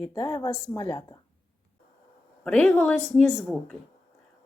Вітаю вас, малята. Приголосні звуки.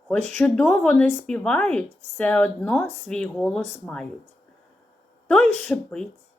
Хоч чудово не співають, все одно свій голос мають. Той шипить,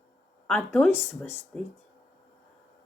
а той свистить,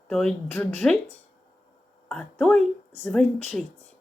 той джуджить, а той звенчить.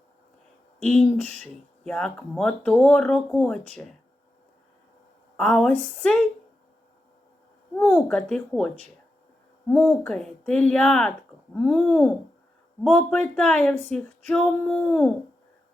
Інший, як мотор рокоче. А ось цей мукати хоче. Мукає телятко, му, бо питає всіх чому?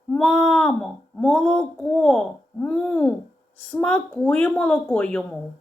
Мамо, молоко, му, смакує молоко йому.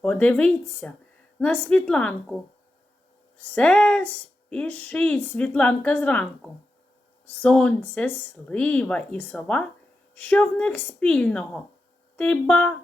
Подивіться на світланку. Все спішить світланка зранку. Сонце, слива і сова, що в них спільного? Ти ба.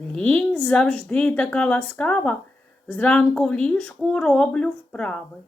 Лінь завжди така ласкава, зранку в ліжку роблю вправи.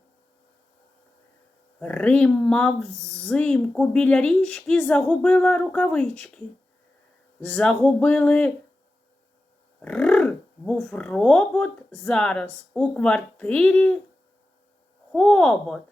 Римма взимку біля річки загубила рукавички. Загубили р, був робот зараз у квартирі хобот.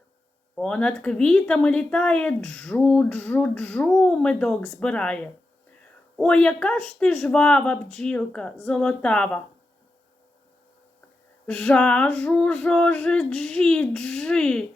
Понад квітами літає джу-джу-джу медок збирає. Ой, яка ж ти жвава бджілка золотава. Жажу жожи джі джи,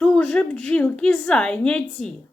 дуже бджілки зайняті.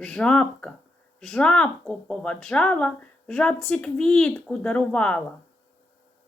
Жабка, жабку поваджала, жабці квітку дарувала.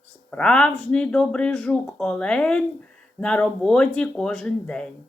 Справжній добрий жук олень на роботі кожен день.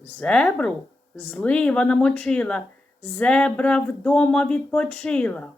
Зебру злива намочила, зебра вдома відпочила.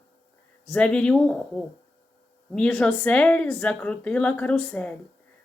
Завірюху між осель закрутила карусель.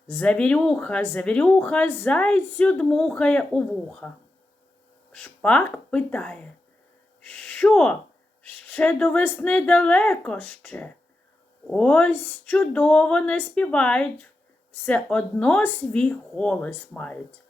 Завірюха, завірюха, зайцю дмухає у вуха. Шпак питає, що ще до весни далеко ще? Ось чудово не співають, все одно свій голос мають.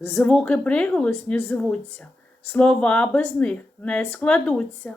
Звуки приголосні звуться, слова без них не складуться.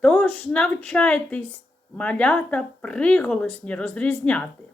Тож навчайтесь, малята, приголосні розрізняти.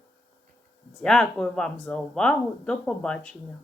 Дякую вам за увагу. До побачення.